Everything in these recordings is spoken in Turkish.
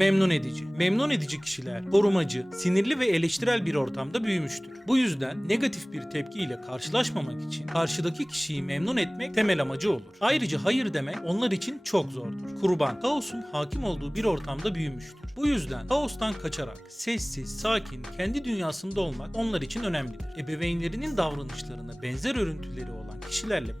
Memnun edici. Memnun edici kişiler korumacı, sinirli ve eleştirel bir ortamda büyümüştür. Bu yüzden negatif bir tepkiyle karşılaşmamak için karşıdaki kişiyi memnun etmek temel amacı olur. Ayrıca hayır demek onlar için çok zordur. Kurban, kaosun hakim olduğu bir ortamda büyümüştür. Bu yüzden kaostan kaçarak sessiz, sakin, kendi dünyasında olmak onlar için önemlidir. Ebeveynlerinin davranışlarına benzer örüntüleri olan kişilerle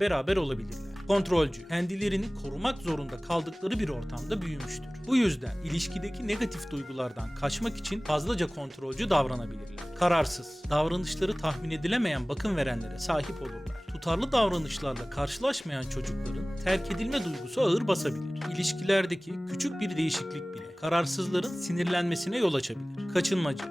beraber olabilirler. Kontrolcü, kendilerini korumak zorunda kaldıkları bir ortamda büyümüştür. Bu yüzden ilişkideki negatif duygulardan kaçmak için fazlaca kontrolcü davranabilirler. Kararsız, davranışları tahmin edilemeyen bakım verenlere sahip olurlar. Tutarlı davranışlarla karşılaşmayan çocukların terk edilme duygusu ağır basabilir. İlişkilerdeki küçük bir değişiklik bile kararsızların sinirlenmesine yol açabilir. Kaçınmacı,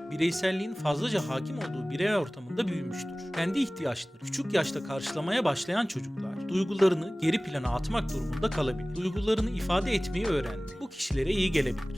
bireyselliğin fazlaca hakim olduğu birey ortamında büyümüştür. Kendi ihtiyaçları küçük yaşta karşılamaya başlayan çocuklar duygularını geri plana atmak durumunda kalabilir. Duygularını ifade etmeyi öğrendi. Bu kişilere iyi gelebilir.